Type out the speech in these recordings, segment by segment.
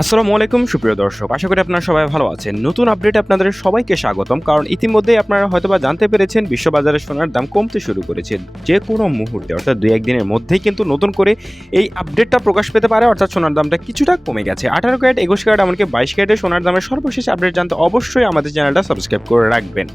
আসসালামু আলাইকুম, সুপ্রিয় দর্শক। আশা করি আপনারা সবাই ভালো আছেন। নতুন আপডেট আপনাদের সবাইকে স্বাগতম, কারণ ইতিমধ্যেই আপনারা হয়তোবা জানতে পেরেছেন, বিশ্ববাজারে সোনার দাম কমতে শুরু করেছে যে কোনো মুহূর্তে, অর্থাৎ দুই একদিনের মধ্যেই কিন্তু নতুন করে এই আপডেটটা প্রকাশ পেতে পারে, অর্থাৎ সোনার দামটা কিছুটা কমে গেছে। আঠারো ক্যারেট, একুশ ক্যারেট, এমনকি বাইশ ক্যারেটের সোনার দামের সর্বশেষ আপডেট জানতে অবশ্যই আমাদের চ্যানেলটা সাবস্ক্রাইব করে রাখবেন।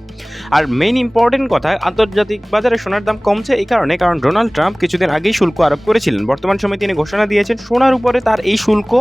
আর মেইন ইম্পর্টেন্ট কথা, আন্তর্জাতিক বাজারে সোনার দাম কমছে এই কারণে, কারণ ডোনাল্ড ট্রাম্প কিছুদিন আগেই শুল্ক আরোপ করেছিলেন। বর্তমান সময়ে তিনি ঘোষণা দিয়েছেন, সোনার উপরে তার এই শুল্ক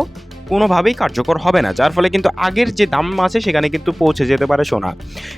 কোনোভাবেই কার্যকর হবে না, যার ফলে কিন্তু আগের যে দাম আছে সেখানে কিন্তু পৌঁছে যেতে পারে সোনা।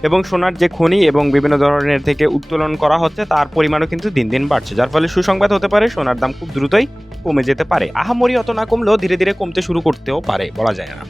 এবং সোনার যে খনি এবং বিভিন্ন ধরনের থেকে উত্তোলন করা হচ্ছে, তার পরিমাণও কিন্তু দিন দিন বাড়ছে, যার ফলে সুসংবাদ হতে পারে সোনার দাম খুব দ্রুতই কমে যেতে পারে। আহামরি অত না কমলেও ধীরে ধীরে কমতে শুরু করতেও পারে, বলা যায় না।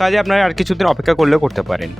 কাজে আপনারা আর কিছুদিন অপেক্ষা করলেও করতে পারেন।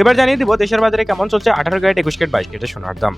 এবার জানিয়ে দিব, দেশের বাজারে কেমন চলছে আঠারো ক্যারেট, একুশ ক্যারেট, বাইশ ক্যারেটের সোনার দাম।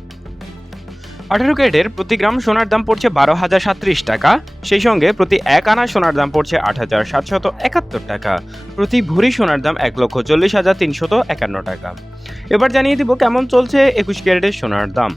আঠারো ক্যারেটের প্রতি গ্রাম সোনার দাম পড়ছে বারো হাজার সাতত্রিশ টাকা। সেই সঙ্গে প্রতি এক আনা সোনার দাম পড়ছে আট হাজার সাতশত একাত্তর টাকা। প্রতি ভরি সোনার দাম এক লক্ষ চল্লিশ হাজার তিনশত একান্ন টাকা। এবার জানিয়ে দিব কেমন চলছে একুশ ক্যারেটের সোনার দাম।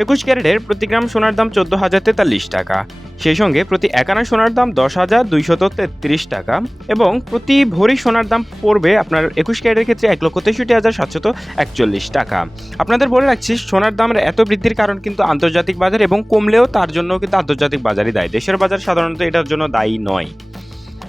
একুশ ক্যারেটের প্রতি গ্রাম সোনার দাম চোদ্দ হাজার তেতাল্লিশ টাকা। সেই সঙ্গে প্রতি একানা সোনার দাম দশ হাজার দুইশত তেত্রিশ টাকা এবং প্রতি ভরি সোনার দাম পড়বে আপনার একুশ ক্যারেটের ক্ষেত্রে এক লক্ষ তেষট্টি হাজার সাতশত একচল্লিশ টাকা। আপনাদের বলে রাখছি, সোনার দামের এত বৃদ্ধির কারণ কিন্তু আন্তর্জাতিক বাজার এবং কমলেও তার জন্য কিন্তু আন্তর্জাতিক বাজারই দায়ী। দেশের বাজার সাধারণত এটার জন্য দায়ী নয়।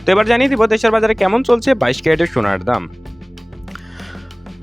তো এবার জানিয়ে দিব, দেশের বাজারে কেমন চলছে বাইশ ক্যারেটের সোনার দাম।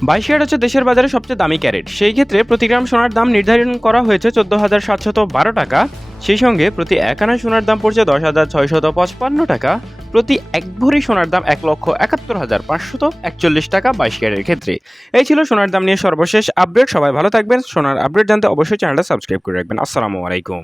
বাইশ ক্যারেট হচ্ছে দেশের বাজারে সবচেয়ে দামি ক্যারেট। সেই ক্ষেত্রে প্রতি গ্রাম সোনার দাম নির্ধারণ করা হয়েছে চোদ্দ হাজার সাতশত বারো টাকা। সেই সঙ্গে প্রতি এক আনা সোনার দাম পড়ছে দশ হাজার ছয়শত পঁচপান্ন টাকা। প্রতি এক ভরি সোনার দাম এক লক্ষ একাত্তর হাজার পাঁচশত একচল্লিশ টাকা বাইশ ক্যারেটের ক্ষেত্রে। এই ছিল সোনার দাম নিয়ে সর্বশেষ আপডেট। সবাই ভালো থাকবেন। সোনার আপডেট জানতে অবশ্যই চ্যানেলটা সাবস্ক্রাইব করে রাখবেন। আসসালামু আলাইকুম।